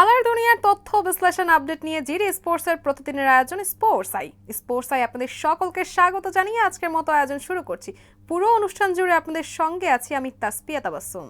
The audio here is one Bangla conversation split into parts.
খেলার দুনিয়ার তথ্য বিশ্লেষণ আপডেট নিয়ে জিডি স্পোর্টসের প্রতিদিনের আয়োজন স্পোর্টস আই স্পোর্টস আই আপনাদের সকলকে স্বাগত জানিয়ে আজকের মতো আয়োজন শুরু করছি। পুরো অনুষ্ঠান জুড়ে আপনাদের সঙ্গে আছি আমি তাসপিয়া তাবাসুম।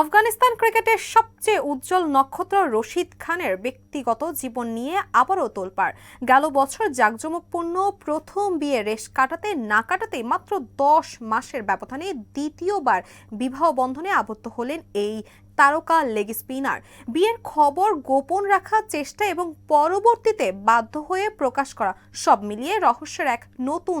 আফগানিস্তান ক্রিকেটের সবচেয়ে উজ্জ্বল নক্ষত্র রশিদ খানের ব্যক্তিগত জীবন নিয়ে আবারও তোলপাড়। গেল বছর জাঁকজমকপূর্ণ প্রথম বিয়ে রেশ কাটাতে না কাটাতে মাত্র দশ মাসের ব্যবধানে দ্বিতীয়বার বিবাহ বন্ধনে আবদ্ধ হলেন এই তারকা লেগ স্পিনার। বিয়ের খবর গোপন রাখার চেষ্টা এবং পরবর্তীতে বাধ্য হয়ে প্রকাশ করা সব মিলিয়ে রহস্যের এক নতুন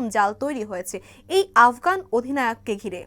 জাল তৈরি হয়েছে এই আফগান অধিনায়ককে ঘিরে।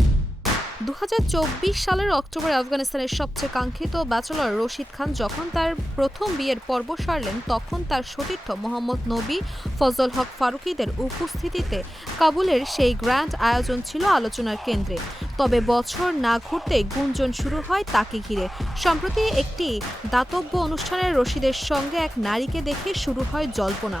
দু হাজার চব্বিশ সালের অক্টোবরে আফগানিস্তানের সবচেয়ে কাঙ্ক্ষিত ব্যাচেলর রশিদ খান যখন তার প্রথম বিয়ের পর্ব সারলেন, তখন তার সতীর্থ মোহাম্মদ নবী ফজল হক ফারুকিদের উপস্থিতিতে কাবুলের সেই গ্র্যান্ড আয়োজন ছিল আলোচনার কেন্দ্রে। তবে বছর না ঘুরতেই গুঞ্জন শুরু হয় তাকে ঘিরে। সম্প্রতি একটি দাতব্য অনুষ্ঠানে রশিদের সঙ্গে এক নারীকে দেখে শুরু হয় জল্পনা।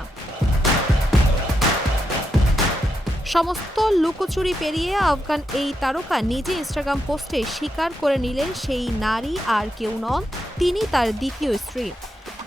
সমস্ত লুকোচুরি পেরিয়ে আফগান এই তারকা নিজে ইনস্টাগ্রাম পোস্টে স্বীকার করে নিলেন সেই নারী আর কেউ নন, তিনি তার দ্বিতীয় স্ত্রী।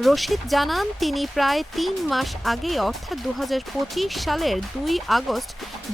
রশিদ জানান, তিনি প্রায় তিন মাস আগে অর্থাৎ দু হাজার পঁচিশ সালের দুই আগস্ট,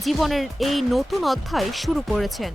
জীবনের এই নতুন অধ্যায় শুরু করেছেন।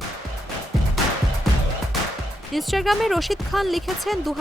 ইনস্টাগ্রামে রশিদ খান লিখেছেন দু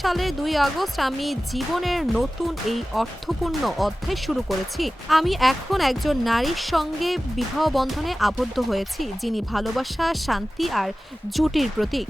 সালের দুই আগস্ট আমি জীবনের নতুন এই অর্থপূর্ণ অধ্যায় শুরু করেছি। আমি এখন একজন নারীর সঙ্গে বিবাহ বন্ধনে আবদ্ধ হয়েছি, যিনি ভালোবাসা, শান্তি আর জুটির প্রতীক।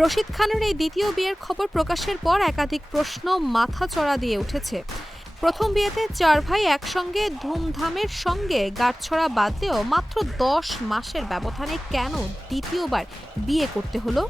রশিদ খানের এই দ্বিতীয় বিয়ের খবর প্রকাশের পর একাধিক প্রশ্ন মাথা চড়া দিয়ে উঠেছে। প্রথম বিয়েতে চার ভাই একসঙ্গে ধুমধামের সঙ্গে গাঁটছড়া বাদতেও মাত্র দশ মাসের ব্যবধানে কেন দ্বিতীয়বার বিয়ে করতে হলো?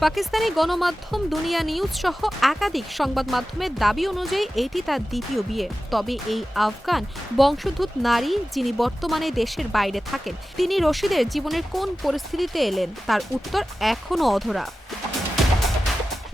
পাকিস্তানি গণমাধ্যম দুনিয়া নিউজ সহ একাধিক সংবাদ মাধ্যমের দাবি অনুযায়ী এটি তার দ্বিতীয় বিয়ে। তবে এই আফগান বংশোদ্ভূত নারী যিনি বর্তমানে দেশের বাইরে থাকেন, তিনি রশিদের জীবনের কোন পরিস্থিতিতে এলেন, তার উত্তর এখনও অধরা।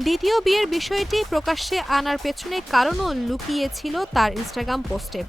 দ্বিতীয় বিয়ের বিষয়টি প্রকাশ্যে আনার পেছনে কারণও লুকিয়েছিল তার ইনস্টাগ্রাম পোস্টে।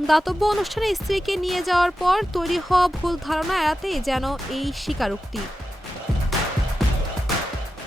দাতব্য অনুষ্ঠানে স্ত্রীকে নিয়ে যাওয়ার পর তৈরি হওয়া ভুল ধারণা এড়াতেই যেন এই স্বীকারোক্তি।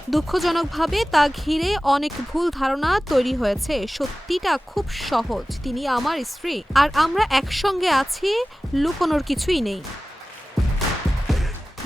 দুঃখজনকভাবে তা ঘিরে অনেক ভুল ধারণা তৈরি হয়েছে। সত্যিটা খুব সহজ। তিনি আমার স্ত্রী। আর আমরা একসঙ্গে আছি, লুকোনোর কিছুই নেই।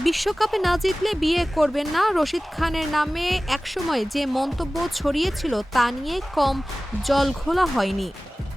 বিশ্বকাপে না জিতলে বিয়ে করবেন না। রশিদ খানের নামে একসময় যে মন্তব্য ছড়িয়েছিল তা নিয়ে কম জল ঘোলা হয়নি।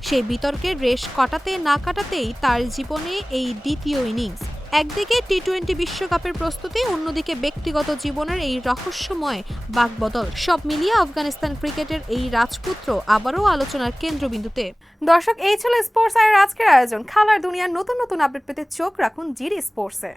সেই বিতর্কের রেশ কাটাতে না কাটাতেই তার জীবনে এই দ্বিতীয় ইনিংস। একদিকে টি টোয়েন্টি বিশ্বকাপের প্রস্তুতি, অন্যদিকে ব্যক্তিগত জীবনের এই রহস্যময় বাকবদল সব মিলিয়ে আফগানিস্তান ক্রিকেটের এই রাজপুত্র আবারও আলোচনার কেন্দ্রবিন্দুতে। দর্শক, এই ছিল স্পোর্টস আয়ের আজকের আয়োজন। খেলার দুনিয়ার নতুন নতুন আপডেট পেতে চোখ রাখুন জিরি স্পোর্টসে।